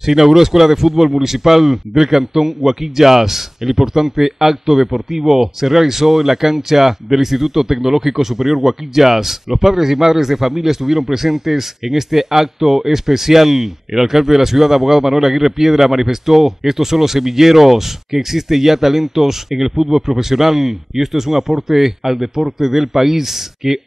Se inauguró Escuela de Fútbol Municipal del Cantón Huaquillas. El importante acto deportivo se realizó en la cancha del Instituto Tecnológico Superior Huaquillas. Los padres y madres de familia estuvieron presentes en este acto especial. El alcalde de la ciudad, abogado Manuel Aguirre Piedra, manifestó que estos son los semilleros, que existe ya talentos en el fútbol profesional y esto es un aporte al deporte del país, que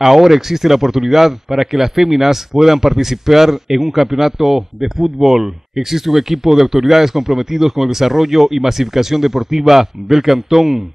ahora existe la oportunidad para que las féminas puedan participar en un campeonato de fútbol. Existe un equipo de autoridades comprometidos con el desarrollo y masificación deportiva del cantón.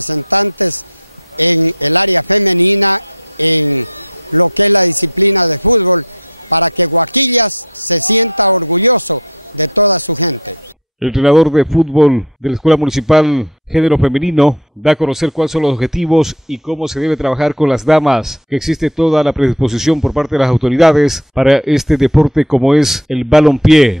El entrenador de fútbol de la Escuela Municipal Género Femenino da a conocer cuáles son los objetivos y cómo se debe trabajar con las damas, que existe toda la predisposición por parte de las autoridades para este deporte como es el balompié.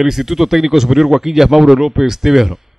Del Instituto Técnico Superior Guaquillas Mauro López Tevero.